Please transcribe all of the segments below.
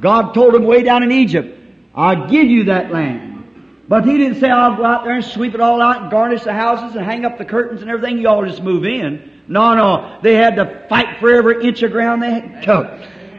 God told him way down in Egypt, I'll give you that land. But he didn't say, I'll go out there and sweep it all out and garnish the houses and hang up the curtains and everything. You all just move in. No, no. They had to fight for every inch of ground they took.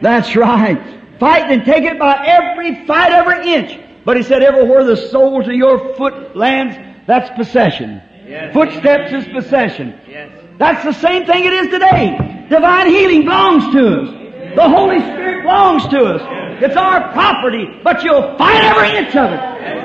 That's right. Fight and take it by every fight, every inch. But he said, everywhere the soles of your foot lands, that's possession. Yes. Footsteps is possession. Yes. That's the same thing it is today. Divine healing belongs to us. The Holy Spirit belongs to us. It's our property, but you'll fight every inch of it.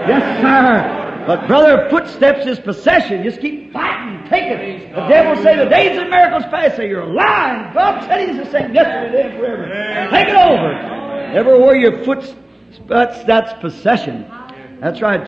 Yes, sir. But brother, footsteps is possession. Just keep fighting. Take it. The devil say the days of miracles past. Say you're lying. God said He's the same yesterday, today, and forever. Take it over. Everywhere your foot that's that's possession. That's right.